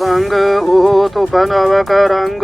ਸੰਗ, ਉਹ ਤੋ ਪਹਿਨਾਵਾ ਕਾ ਰੰਗ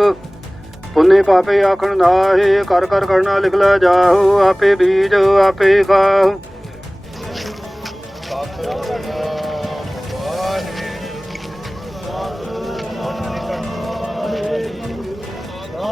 ਪੁੰਨੇ ਪਾਪੇ ਆਖਣ ਨਾਹੀ, ਕਰ ਕਰ ਕਰਨਾ ਲਿਖ ਲੈ ਜਾਹੋ, ਆਪੇ ਬੀਜ, ਆਪੇ ਖਾਓ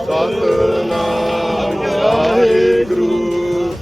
ਸਤਨਾਮ ਵਾਹਿਗੁਰੂ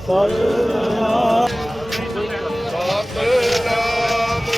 ਸਤਨਾਮ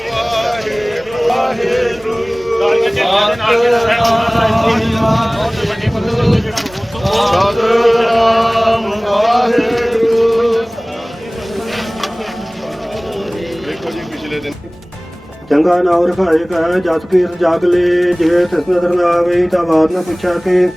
ਵਾਹਿਗੁਰੂ ਵਾਹਿਗੁਰੂ ਵਾਹਿਗੁਰੂ। ਚੰਗਾ ਨਾਮ ਰਖਾਏ ਕਹ, ਜਸ ਪੀਰ ਜਾਗ ਲੈ, ਜੇ ਤਿਸ ਨਦਰ ਨਾ ਆਵੇ ਤਾਂ ਬਾਤ ਨਾ ਪੁੱਛਾ ਕੇ।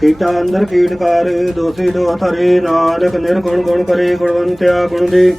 ਕੀਟਾ ਅੰਦਰ ਕੀਟਕਾਰ ਦੋਸੀ ਦੋ ਹਥਰੇ ਨਾਨਕ ਨਿਰਗੁਣ ਗੁਣ ਕਰੇ, ਗੁਣਵੰਤਿਆ ਗੁਣ ਦੇ।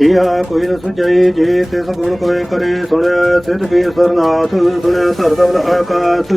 ਇਹਾ ਕੋਈ ਨ ਸੁਝਈ ਜੇ ਤਿਸ ਗੁਣ ਕੋਏ ਕਰੇ ਸੁਣਿਆ ਸਿਧ ਪੀਰ ਸਰਨਾਥ ਸੁਣਿਆ ਸਰਦਵ ਆਕਾਸ਼।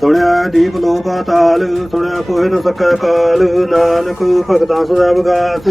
ਸੁਣਿਆ ਦੀਪ ਲੋ ਪਾਤਾਲ ਸੁਣਿਆ ਕੋਇ ਨ ਸਕੈ ਕਾਲ। ਨਾਨਕ ਭਗਤਾਂ ਸਦਾ ਵਿਗਾਸ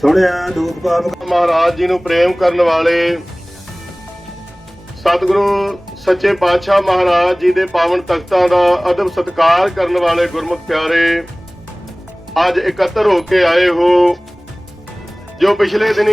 ਸੁਣਿਆ ਦੁਖ ਪਾਪ ਮਹਾਰਾਜ ਜੀ ਨੂੰ ਪ੍ਰੇਮ ਕਰਨ ਵਾਲੇ ਸਤਿਗੁਰੂ ਸੱਚੇ ਪਾਤਸ਼ਾਹ ਮਹਾਰਾਜ ਜੀ ਦੇ ਪਾਵਨ ਤਖਤਾਂ ਦਾ ਅਦਬ ਸਤਕਾਰ ਕਰਨ ਵਾਲੇ ਗੁਰਮੁਖ ਪਿਆਰੇ, ਅੱਜ ਇਕੱਤਰ ਹੋ ਕੇ ਆਏ ਹੋ। ਜੋ ਪਿਛਲੇ ਦਿਨੀ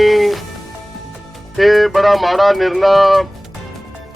ਇਹ ਬੜਾ ਮਾੜਾ ਨਿਰਣਾ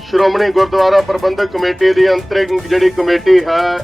ਸ਼੍ਰੋਮਣੀ ਗੁਰਦੁਆਰਾ ਪ੍ਰਬੰਧਕ ਕਮੇਟੀ ਦੀ ਅੰਤਰਿੰਗ ਜਿਹੜੀ ਕਮੇਟੀ ਹੈ,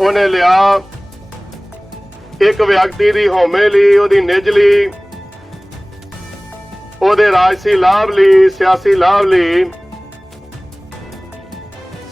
ਉਹਨੇ ਲਿਆ। ਇੱਕ ਵਿਅਕਤੀ ਦੀ ਹਉਮੈ ਲਈ, ਉਹਦੀ ਨਿੱਜ ਲਈ, ਉਹਦੇ ਰਾਜਸੀ ਲਾਭ ਲਈ, ਸਿਆਸੀ ਲਾਭ ਲਈ।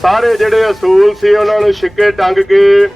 ਸਾਰੇ ਜਿਹੜੇ ਅਸੂਲ ਸੀ, ਉਹਨਾਂ ਨੂੰ ਛਿੱਕੇ ਟੰਗ ਕੇ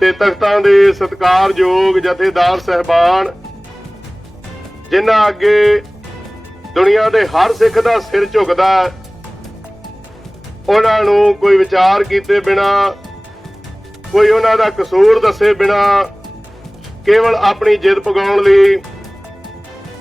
ਤੇ ਤਖਤਾਂ ਦੇ ਸਤਕਾਰਯੋਗ ਜਥੇਦਾਰ ਸਹਿਬਾਨ, ਜਿਨ੍ਹਾਂ ਅੱਗੇ ਦੁਨੀਆ ਦੇ ਹਰ ਸਿੱਖ ਦਾ ਸਿਰ ਝੁਕਦਾ ਉਹਨਾਂ ਨੂੰ ਕੋਈ ਵਿਚਾਰ ਕੀਤੇ ਬਿਨਾ, ਕੋਈ ਉਹਨਾਂ ਦਾ ਕਸੂਰ ਦੱਸੇ ਬਿਨਾ, ਕੇਵਲ ਆਪਣੀ ਜਿੱਦ ਪਗਾਉਣ ਲਈ,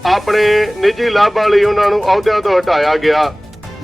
ਆਪਣੇ ਨਿੱਜੀ ਲਾਭਾਂ ਲਈ ਉਹਨਾਂ ਨੂੰ ਅਹੁਦਿਆਂ ਤੋਂ ਹਟਾਇਆ ਗਿਆ।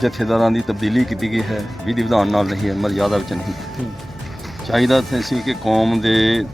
ਜਥੇਦਾਰਾਂ ਦੀ ਤਬਦੀਲੀ ਕੀਤੀ ਗਈ ਹੈ, ਵਿਧੀ ਵਿਧਾਨ ਨਾਲ ਨਹੀਂ ਹੈ ਮਰਜ਼ਾਦਾ ਵਿੱਚ ਨਹੀਂ। ਚਾਹੀਦਾ ਤਾਂ ਸੀ ਕਿ ਕੌਮ ਦੇ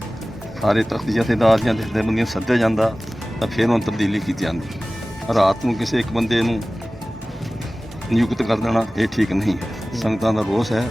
ਸਾਰੇ ਤਖਤ ਜਥੇਦਾਰ ਜਾਂ ਜਥੇਦਾਰਾਂ ਸੱਦਿਆ ਜਾਂਦਾ ਤਾਂ ਫਿਰ ਉਹਨਾਂ ਤਬਦੀਲੀ ਕੀਤੀ ਜਾਂਦੀ। ਰਾਤ ਨੂੰ ਕਿਸੇ ਇੱਕ ਬੰਦੇ ਨੂੰ ਨਿਯੁਕਤ ਕਰ ਦੇਣਾ ਇਹ ਠੀਕ ਨਹੀਂ ਹੈ। ਸੰਗਤਾਂ ਦਾ ਰੋਸ ਹੈ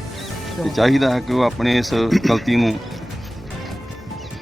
ਤੇ ਚਾਹੀਦਾ ਹੈ ਕਿ ਉਹ ਆਪਣੇ ਇਸ ਗਲਤੀ ਨੂੰ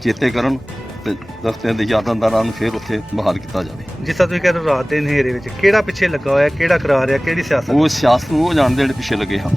ਚੇਤੇ ਕਰਨ ਤੇ ਦਫ਼ਤਰ ਦੇ ਯਾਦਾਂਦਾਰਾਂ ਨੂੰ ਫਿਰ ਉੱਥੇ ਬਹਾਲ ਕੀਤਾ ਜਾਵੇ। ਜਿਸ ਤਰ੍ਹਾਂ ਤੁਸੀਂ ਕਹਿੰਦੇ ਰਾਤ ਦੇ ਹਨੇਰੇ ਵਿੱਚ ਕਿਹੜਾ ਪਿੱਛੇ ਲੱਗਾ ਹੋਇਆ ਕਿਹੜਾ ਕਰਾ ਰਿਹਾ ਕਿਹੜੀ ਸਿਆਸਤ? ਉਹ ਸਿਆਸਤ ਨੂੰ ਉਹ ਜਾਣਦੇ ਜਿਹੜੇ ਪਿੱਛੇ ਲੱਗੇ ਹਨ।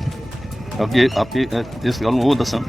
ਅੱਗੇ ਆਪੇ ਇਸ ਗੱਲ ਨੂੰ ਉਹ ਦੱਸਣ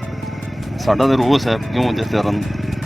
ਸਾਡਾ ਤਾਂ ਰੋਸ ਹੈ ਕਿਉਂ ਜਥੇਦਾਰਾਂ ਨੂੰ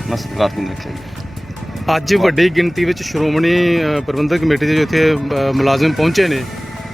ਨਾ ਸਤਿਕਾਰ ਨਹੀਂ ਰੱਖਿਆ ਗਿਆ ਅੱਜ ਵੱਡੀ ਗਿਣਤੀ ਵਿੱਚ ਸ਼੍ਰੋਮਣੀ ਅ, ਪ੍ਰਬੰਧਕ ਕਮੇਟੀ ਦੇ ਜੋ ਇੱਥੇ ਅ, ਮੁਲਾਜ਼ਮ ਪਹੁੰਚੇ ਨੇ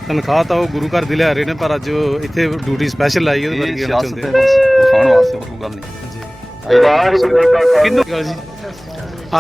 ਤਨਖਾਹ ਤਾਂ ਉਹ ਗੁਰੂ ਘਰ ਦੀ ਲੈ ਰਹੇ ਨੇ ਪਰ ਅੱਜ ਉਹ ਇੱਥੇ ਡਿਊਟੀ ਸਪੈਸ਼ਲ ਲਾਈ ਉਹਦੇ ਬਾਰੇ ਇਹ ਕਹਿਣਾ ਸਿਆਸਤ ਚਾਹੁੰਦੇ? ਹੈ ਬਸ ਦਿਖਾਉਣ ਵਾਸਤੇ ਹੋਰ ਕੋਈ ਗੱਲ ਨਹੀਂ। ਜੀ ਚਾਹੀਦਾ ਕਿ ਵਾਹਿਗੁਰੂ ਜੀ ਕਿੰਨੂੰ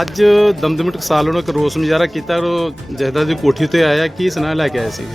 ਅੱਜ ਦਮਦਮੀ ਟਕਸਾਲ ਨੂੰ ਇੱਕ ਰੋਸ ਮੁਜ਼ਾਹਰਾ ਕੀਤਾ ਔਰ ਉਹ ਜਥੇਦਾਰ ਦੀ ਕੋਠੀ ਤੇ ਆਇਆ ਕੀ ਸੁਣਾ ਲੈ ਕੇ ਆਏ ਸੀ?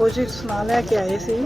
ਉਹ ਜੀ ਸੁਣਾ ਲੈ ਕੇ ਆਏ ਸੀ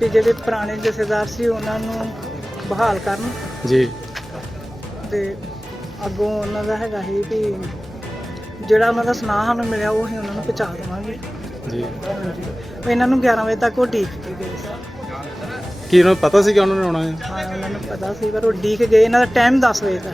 ਕਿ ਜਿਹੜੇ ਪੁਰਾਣੇ ਜਥੇਦਾਰ ਸੀ ਉਹਨਾਂ ਨੂੰ ਬਹਾਲ ਕਰਨ। ਜੀ। ਤੇ ਅੱਗੋਂ ਉਹਨਾਂ ਦਾ ਹੈਗਾ ਸੀ ਵੀ ਜਿਹੜਾ ਉਹਨਾਂ ਦਾ ਸੁਨਾਹ ਸਾਨੂੰ ਮਿਲਿਆ ਉਹ ਹੀ ਉਹਨਾਂ ਨੂੰ ਪਹੁੰਚਾ ਦੇਵਾਂਗੇ। ਜੀ। ਹਾਂਜੀ। ਇਹਨਾਂ ਨੂੰ 11 ਵਜੇ ਤੱਕ ਉਹ ਡੀਕ ਕੇ ਗਏ ਸੀ। ਕੀ ਉਹਨਾਂ ਨੂੰ ਪਤਾ ਸੀ ਕਿ ਉਹਨਾਂ ਨੇ ਆਉਣਾ ਹੈ? ਹਾਂ ਉਹਨਾਂ ਨੂੰ ਪਤਾ ਸੀ ਪਰ ਉਹ ਡੀਕ ਗਏ। ਇਹਨਾਂ ਦਾ ਟਾਈਮ 10 ਵਜੇ ਦਾ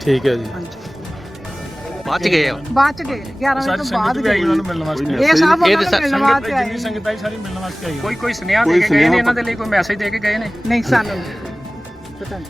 ਠੀਕ ਹੈ ਜੀ। ਹਾਂਜੀ। ਬਚ ਗਏ ਆ ਬਾਅਦ ਚ ਗਏ। 11 ਵਜੇ ਤੋਂ ਬਾਅਦ ਗਏ। ਉਹਨਾਂ ਨੂੰ ਮਿਲਣ ਵਾਸਤੇ। ਇਹ ਸਭ ਉਹਨਾਂ ਨੂੰ ਮਿਲਣ ਵਾਸਤੇ ਆਏ। ਕੋਈ ਕੋਈ ਸੁਨੇਹਾ ਦੇ ਕੇ ਗਏ ਨੇ ਇਹਨਾਂ ਦੇ ਲਈ? ਕੋਈ ਮੈਸੇਜ ਦੇ ਕੇ ਗਏ ਨੇ? ਨਹੀਂ ਸਾਨੂੰ ਨਹੀਂ। ਪਤਾ ਨਹੀਂ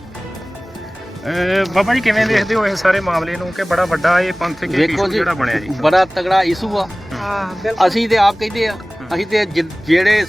ਅਹ ਬਾਬਾ ਜੀ ਕਿਵੇਂ ਦੇਖਦੇ ਹੋ ਇਹ ਸਾਰੇ ਮਾਮਲੇ ਨੂੰ ਕਿ ਬੜਾ ਵੱਡਾ ਇਹ ਪੰਥਕ ਇਸ਼ੂ ਜਿਹੜਾ ਬਣਿਆ ਜੀ? ਬੜਾ ਤਗੜਾ ਇਸ਼ੂ ਆ। ਹਾਂ ਬਿਲਕੁਲ। ਅਸੀਂ ਤੇ ਆਪ ਕਹਿੰਦੇ ਆ ਅਸੀਂ ਤੇ ਜਿ- ਜਿਹੜੇ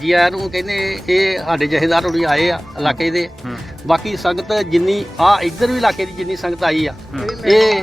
ਜੀਆਰ ਨੂੰ ਕਹਿੰਦੇ ਇਹ ਸਾਡੇ ਜਥੇਦਾਰ ਹੁਣੀ ਆਏ ਆ ਇਲਾਕੇ ਦੇ। ਬਾਕੀ ਸੰਗਤ ਜਿੰਨੀ ਆ ਇੱਧਰ ਵੀ ਇਲਾਕੇ ਦੀ ਜਿੰਨੀ ਸੰਗਤ ਆਈ ਆ। ਇਹ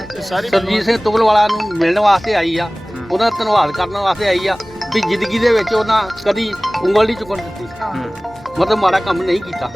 ਸਰਜੀਤ ਸਿੰਘ ਤੁਗਲ ਵਾਲਾ ਨੂੰ ਮਿਲਣ ਵਾਸਤੇ ਆਈ ਆ। ਉਹਨਾਂ ਦਾ ਧੰਨਵਾਦ ਕਰਨ ਵਾਸਤੇ ਆਈ ਆ ਵੀ ਜ਼ਿੰਦਗੀ ਦੇ ਵਿੱਚ ਉਹਨਾਂ ਕਦੀ ਉਂਗਲ ਨਹੀਂ ਚੁੱਕਣ ਦਿੱਤੀ। ਮਤਲਬ ਮਾੜਾ ਕੰਮ ਨਹੀਂ ਕੀਤਾ।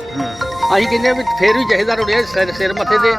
ਅਸੀਂ ਕਹਿੰਦੇ ਆ ਵੀ ਫਿਰ ਵੀ ਜਥੇਦਾਰ ਹੁਣੇ ਸਿਰ ਸਿਰ ਮੱਥੇ ਤੇ।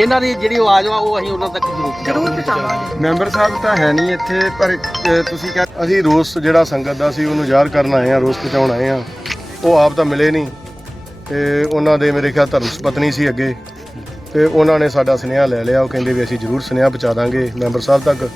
ਇਹਨਾਂ ਦੀ ਜਿਹੜੀ ਆਵਾਜ਼ ਵਾ ਉਹ ਅਸੀਂ ਉਹਨਾਂ ਤੱਕ ਜ਼ਰੂਰ ਪਹੁੰਚਾਵਾਂਗੇ। ਮੈਂਬਰ ਸਾਹਿਬ ਤਾਂ ਹੈ ਨਹੀਂ ਇੱਥੇ ਪਰ ਤੁਸੀਂ ਕਹ ਅਸੀਂ ਰੋਸ ਜਿਹੜਾ ਸੰਗਤ ਦਾ ਸੀ ਉਹਨੂੰ ਜ਼ਾਹਰ ਕਰਨ ਆਏ ਆ ਰੋਸ ਪਹੁੰਚਾਉਣ ਆਏ ਆ ਉਹ ਆਪ ਤਾਂ ਮਿਲੇ ਨਹੀਂ। ਤੇ ਉਹਨਾਂ ਦੇ ਮੇਰੇ ਖਿਆਲ ਧਰਮ ਪਤਨੀ ਸੀ ਅੱਗੇ। ਤੇ ਉਹਨਾਂ ਨੇ ਸਾਡਾ ਸੁਨੇਹਾ ਲੈ ਲਿਆ। ਉਹ ਕਹਿੰਦੇ ਵੀ ਅਸੀਂ ਜ਼ਰੂਰ ਸੁਨੇਹਾ ਪਹੁੰਚਾ ਦਾਂਗੇ ਮੈਂਬਰ ਸਾਹਿਬ ਤੱਕ।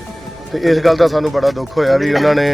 ਤੇ ਇਸ ਗੱਲ ਦਾ ਸਾਨੂੰ ਬੜਾ ਦੁੱਖ ਹੋਇਆ ਵੀ ਉਹਨਾਂ ਨੇ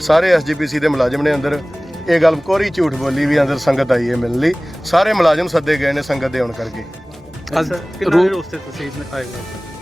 ਸਾਰੇ ਐਸਜੀਪੀਸੀ ਦੇ ਮੁਲਾਜ਼ਮ ਨੇ ਅੰਦਰ ਇਹ ਗੱਲ ਕੋਰੀ ਝੂਠ ਬੋਲੀ ਵੀ ਅੰਦਰ ਸੰਗਤ ਆਈ ਹੈ ਮਿਲਣ ਲਈ। ਸਾਰੇ ਮੁਲਾਜ਼ਮ ਸੱਦੇ ਗਏ ਨੇ ਸੰਗਤ ਦੇ ਆਉਣ ਕਰਕੇ। ਅੱਜ ਕਿੰਨਾ ਰੂ- ਰੋਸ ਤੇ ਤੁਸੀਂ ਆਏ ਹੋ?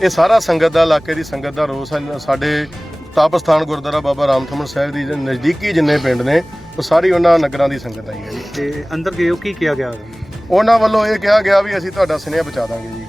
ਇਹ ਸਾਰਾ ਸੰਗਤ ਦਾ ਇਲਾਕੇ ਦੀ ਸੰਗਤ ਦਾ ਰੋਸ ਹੈ। ਸਾਡੇ ਤਪ ਸਥਾਨ ਗੁਰਦੁਆਰਾ ਬਾਬਾ ਰਾਮਥਮਨ ਸਾਹਿਬ ਦੀ ਨਜ਼ਦੀਕੀ ਜਿੰਨੇ ਪਿੰਡ ਨੇ ਉਹ ਸਾਰੀ ਉਹਨਾਂ ਨਗਰਾਂ ਦੀ ਸੰਗਤ ਆਈ ਹੈ ਜੀ। ਤੇ ਅੰਦਰ ਗਏ ਹੋ ਕੀ ਕਿਹਾ ਗਿਆ? ਉਹਨਾਂ ਵੱਲੋਂ ਇਹ ਕਿਹਾ ਗਿਆ ਵੀ ਅਸੀਂ ਤੁਹਾਡਾ ਸੁਨੇਹਾ ਪਹੁੰਚਾ ਦਾਂਗੇ ਜੀ।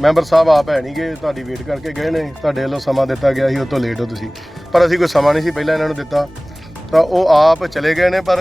ਮੈਂਬਰ ਸਾਹਿਬ ਆਪ ਹੈ ਨਹੀਂ ਗਏ ਤੁਹਾਡੀ ਵੇਟ ਕਰਕੇ ਗਏ ਨੇ ਤੁਹਾਡੇ ਵੱਲੋਂ ਸਮਾਂ ਦਿੱਤਾ ਗਿਆ ਸੀ ਉਹ ਤੋਂ ਲੇਟ ਹੋ ਤੁਸੀਂ। ਪਰ ਅਸੀਂ ਕੋਈ ਸਮਾਂ ਨਹੀਂ ਸੀ ਪਹਿਲਾਂ ਇਹਨਾਂ ਨੂੰ ਦਿੱਤਾ। ਤਾਂ ਉਹ ਆਪ ਚਲੇ ਗਏ ਨੇ ਪਰ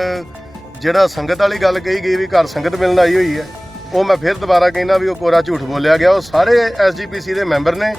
ਜਿਹੜਾ ਸੰਗਤ ਵਾਲੀ ਗੱਲ ਕਹੀ ਗਈ ਵੀ ਘਰ ਸੰਗਤ ਮਿਲਣ ਆਈ ਹੋਈ ਹੈ ਉਹ ਮੈਂ ਫਿਰ ਦੁਬਾਰਾ ਕਹਿੰਦਾ ਵੀ ਉਹ ਕੋਰਾ ਝੂਠ ਬੋਲਿਆ ਗਿਆ। ਉਹ ਸਾਰੇ ਐਸਜੀਪੀਸੀ ਦੇ ਮੈਂਬਰ ਨੇ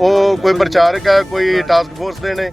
ਉਹ ਕੋਈ ਪ੍ਰਚਾਰਕ ਹੈ ਕੋਈ ਟਾਸਕ ਫੋਰਸ ਦੇ ਨੇ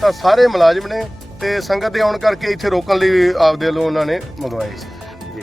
ਤਾਂ ਸਾਰੇ ਮੁਲਾਜ਼ਮ ਨੇ ਤੇ ਸੰਗਤ ਦੇ ਆਉਣ ਕਰਕੇ ਇੱਥੇ ਰੋਕਣ ਲਈ ਆਪਦੇ ਵੱਲੋਂ ਉਹਨਾਂ ਨੇ ਮੰਗਵਾਏ ਸੀ।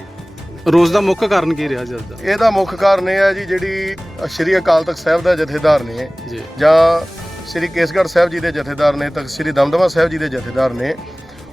ਰੋਜ਼ ਦਾ ਮੁੱਖ ਕਾਰਨ ਕੀ ਰਿਹਾ ਜੀ ਅੱਜ ਦਾ? ਇਹਦਾ ਮੁੱਖ ਕਾਰਨ ਇਹ ਹੈ ਜੀ ਜਿਹੜੀ ਸ਼੍ਰੀ ਅਕਾਲ ਤਖਤ ਸਾਹਿਬ ਦਾ ਜਥੇਦਾਰ ਨੇ ਜੀ। ਜਾਂ ਸ਼੍ਰੀ ਕੇਸਗੜ੍ਹ ਸਾਹਿਬ ਜੀ ਦੇ ਜਥੇਦਾਰ ਨੇ ਤਖਤ ਸ਼੍ਰੀ ਦਮਦਮਾ ਸਾਹਿਬ ਜੀ ਦੇ ਜਥੇਦਾਰ ਨੇ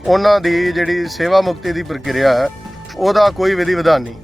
ਉਹਨਾਂ ਦੀ ਜਿਹੜੀ ਸੇਵਾ ਮੁਕਤੀ ਦੀ ਪ੍ਰਕਿਰਿਆ ਹੈ ਉਹਦਾ ਕੋਈ ਵਿਧੀ ਵਿਧਾਨ ਨਹੀਂ।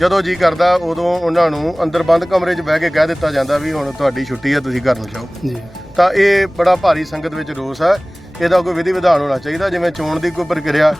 ਜਦੋਂ ਜੀ ਕਰਦਾ ਉਦੋਂ ਉਹਨਾਂ ਨੂੰ ਅੰਦਰ ਬੰਦ ਕਮਰੇ 'ਚ ਬਹਿ ਕੇ ਕਹਿ ਦਿੱਤਾ ਜਾਂਦਾ ਵੀ ਹੁਣ ਤੁਹਾਡੀ ਛੁੱਟੀ ਹੈ ਤੁਸੀਂ ਘਰ ਨੂੰ ਜਾਓ। ਜੀ। ਤਾਂ ਇਹ ਬੜਾ ਭਾਰੀ ਸੰਗਤ ਵਿੱਚ ਰੋਸ ਹੈ। ਇਹਦਾ ਕੋਈ ਵਿਧੀ ਵਿਧਾਨ ਹੋਣਾ ਚਾਹੀਦਾ ਜਿਵੇਂ ਚੋਣ ਦੀ ਕੋਈ ਪ੍ਰਕਿਰਿਆ।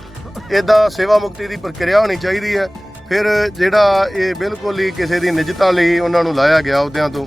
ਇਹਦਾ ਸੇਵਾ ਮੁਕਤੀ ਦੀ ਪ੍ਰਕਿਰਿਆ ਹੋਣੀ ਚਾਹੀਦੀ ਹੈ। ਫਿਰ ਜਿਹੜਾ ਇਹ ਬਿਲਕੁਲ ਹੀ ਕਿਸੇ ਦੀ ਨਿਜਤਾ ਲਈ ਉਹਨਾਂ ਨੂੰ ਲਾਇਆ ਗਿਆ ਉਹਦਿਆਂ ਤੋਂ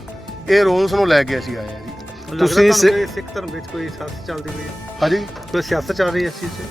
ਇਹ ਰੋਲਸ ਨੂੰ ਲੈ ਕੇ ਅਸੀਂ ਆਏ ਹਾਂ ਤੁਸੀਂ ਸਿ- ਸਿੱਖ ਧਰਮ ਵਿੱਚ ਕੋਈ ਸਿਆਸਤ ਚੱਲਦੀ ਪਈ ਹੈ? ਹਾਂਜੀ। ਕੋਈ ਸਿਆਸਤ ਚੱਲ ਰਹੀ ਹੈ ਇਸ ਚੀਜ਼ 'ਚ?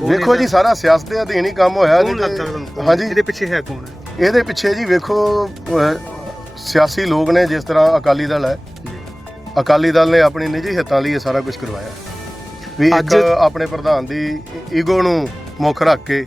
ਕੌਣ ਵੇਖੋ ਜੀ ਇਹਦਾ- ਸਾਰਾ ਸਿਆਸਤ ਦੇ ਅਧੀਨ ਹੀ ਕੰਮ ਹੋਇਆ ਕੌਣ? ਹਾਂਜੀ। ਇਹਦੇ ਪਿੱਛੇ ਹੈ ਕੌਣ? ਹੈ ਇਹਦੇ ਪਿੱਛੇ ਜੀ ਵੇਖੋ ਅਹ, ਸਿਆਸੀ ਲੋਕ ਨੇ ਜਿਸ ਤਰ੍ਹਾਂ ਅਕਾਲੀ ਦਲ ਹੈ। ਅਕਾਲੀ ਦਲ ਨੇ ਆਪਣੀ ਨਿੱਜੀ ਹਿੱਤਾਂ ਲਈ ਇਹ ਸਾਰਾ ਕੁਝ ਕਰਵਾਇਆ। ਵੀ ਇੱਕ ਅੱਜ- ਆਪਣੇ ਪ੍ਰਧਾਨ ਦੀ ਈਗੋ ਨੂੰ ਮੁੱਖ ਰੱਖ ਕੇ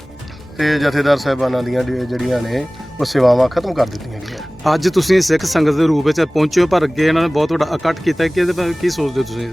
ਤੇ ਜਥੇਦਾਰ ਸਾਹਿਬਾਨਾਂ ਦੀਆਂ ਜਿਹੜੀ- ਜਿਹੜੀਆਂ ਨੇ ਉਹ ਸੇਵਾਵਾਂ ਖਤਮ ਕਰ ਦਿੱਤੀਆਂ ਗਈਆਂ। ਅੱਜ ਤੁਸੀਂ ਸਿੱਖ ਸੰਗਤ ਦੇ ਰੂਪ ਵਿੱਚ ਪਹੁੰਚੇ ਹੋ ਪਰ ਅੱਗੇ ਇਹਨਾਂ ਨੇ ਬਹੁਤ ਵੱਡਾ ਇਕੱਠ ਕੀਤਾ। ਕਿ ਇਹਦੇ ਬਾਰੇ ਕੀ ਸੋਚਦੇ ਹੋ ਤੁਸੀਂ?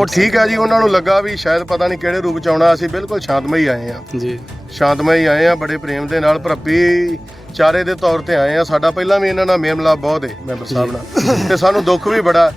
ਉਹ ਠੀਕ ਹੈ ਜੀ ਉਹਨਾਂ ਨੂੰ ਲੱਗਾ ਵੀ ਸ਼ਾਇਦ ਪਤਾ ਨਹੀਂ ਕਿਹੜੇ ਰੂਪ ਚ ਆਉਣਾ। ਅਸੀਂ ਬਿਲਕੁਲ ਸ਼ਾਂਤਮਈ ਆਏ ਆ ਜੀ। ਸ਼ਾਂਤਮਈ ਆਏ ਆ ਬੜੇ ਪ੍ਰੇਮ ਦੇ ਨਾਲ ਭਰਪੀ ਚਾਰੇ ਦੇ ਤੌਰ ਤੇ ਆਏ ਆ ਸਾਡਾ ਪਹਿਲਾਂ ਵੀ ਇਹਨਾਂ ਨਾਲ ਮੇਲ ਮਿਲਾਪ ਬਹੁਤ ਹੈ ਮੈਂਬਰ ਸਾਹਿਬ ਨਾਲ। ਤੇ ਸਾਨੂੰ ਦੁੱਖ ਵੀ ਬੜਾ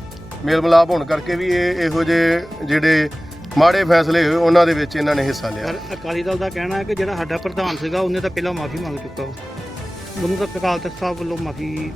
ਮੇਲ ਮਿਲਾਪ ਹੋਣ ਕਰਕੇ ਵੀ ਇਹ ਇਹੋ ਜਿਹੇ ਜਿਹੜੇ ਮਾੜੇ ਫੈਸਲੇ ਹੋਏ ਉਹਨਾਂ ਦੇ ਵਿੱਚ ਇਹਨਾਂ ਨੇ ਹਿੱਸਾ ਲਿਆ। ਪਰ ਅਕਾਲੀ ਦਲ ਦਾ ਕਹਿਣਾ ਹੈ ਕਿ ਜਿਹੜਾ ਸਾਡਾ ਪ੍ਰਧਾਨ ਸੀਗਾ ਉਹਨੇ ਤਾਂ ਪਹਿਲਾਂ ਮਾਫੀ ਮੰਗ ਚੁੱਕਾ। ਉਹਨੂੰ ਤਾਂ ਅਕਾਲ ਤਖਤ ਸਾਹਿਬ ਵੱਲੋਂ ਮਾਫੀ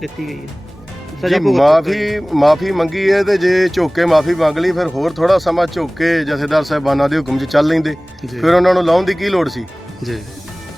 ਦਿੱਤੀ ਗਈ ਹੈ। ਜੀ ਭੁਗਤ ਮਾਫੀ ਮਾਫੀ ਮੰਗੀ ਹੈ ਤੇ ਜੇ ਝੁੱਕ ਕੇ ਮਾਫੀ ਮੰਗ ਲਈ ਫਿਰ ਹੋਰ ਥੋੜਾ ਸਮਾਂ ਝੁੱਕ ਕੇ ਜਥੇਦਾਰ ਸਾਹਿਬਾਨਾਂ ਦੇ ਹੁਕਮ 'ਚ ਚੱਲ ਲੈਂਦੇ। ਜੀ। ਫਿਰ ਉਹਨਾਂ ਨੂੰ ਲਾਉਣ ਦੀ ਕੀ ਲੋੜ ਸੀ? ਜੀ।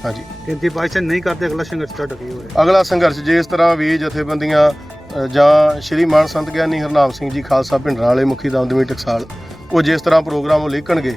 ਹਾਂਜੀ। ਤੇ ਜੇ ਬਾਈਚਾਂਸ ਨਹੀਂ ਕਰਦੇ ਅਗਲਾ ਸੰਘਰਸ਼ ਤੁਹਾਡਾ ਕੀ ਹੋਏਗਾ ਅਗਲਾ ਸੰਘਰਸ਼ ਜੇ ਇਸ ਤਰ੍ਹਾਂ ਵੀ ਜਥੇਬੰਦੀਆਂ ਅ, ਜਾਂ ਸ਼੍ਰੀ ਮਾਨ ਸੰਤ ਗਿਆਨੀ ਹਰਨਾਮ ਸਿੰਘ ਜੀ ਖਾਲਸਾ ਭਿੰਡਰਾਂ ਵਾਲੇ ਮੁਖੀ ਦਮਦਮੀ ਟਕਸਾਲ ਉਹ ਜਿਸ ਤਰ੍ਹਾਂ ਪ੍ਰੋਗਰਾਮ ਉਹ ਲਿਖਣਗੇ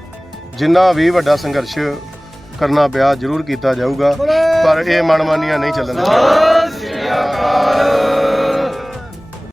ਜਿੰਨਾ ਵੀ ਵੱਡਾ ਸੰਘਰਸ਼ ਕਰਨਾ ਪਿਆ ਜ਼ਰੂਰ ਕੀਤਾ ਜਾਊਗਾ ਪਰ ਇਹ ਮਨਮਾਨੀਆਂ ਨਹੀਂ ਚੱਲਣ ਦੇਣਾ